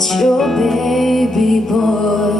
that your baby boy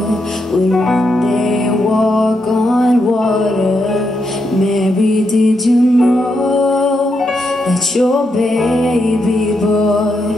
would one day walk on water? Mary, did you know that your baby boy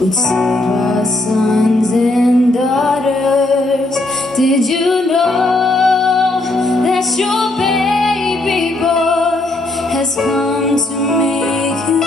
would save our sons and daughters? Did you know that your baby boy has come to make you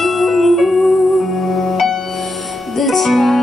new? The child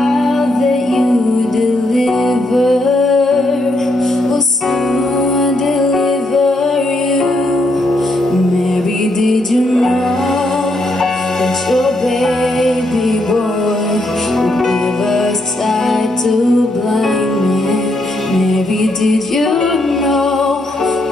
did you know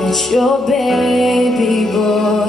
that your baby boy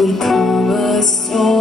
would come a storm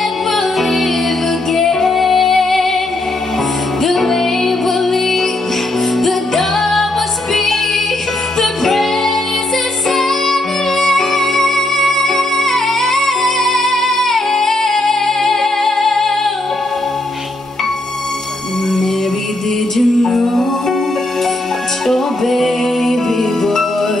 baby boy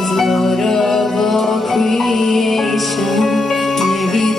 is Lord of all creation?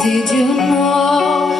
Did you know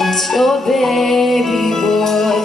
that your baby boy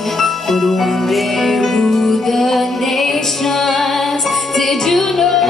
would one day rule the nations? Did you know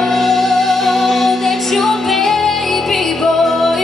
that your baby boy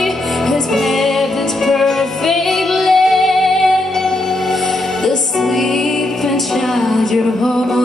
is heaven's perfect land? The sleeping child you're holding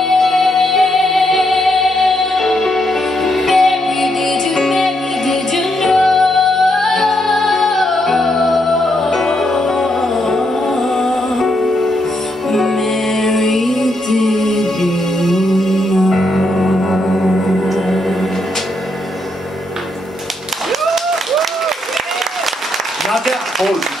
hat er. Holy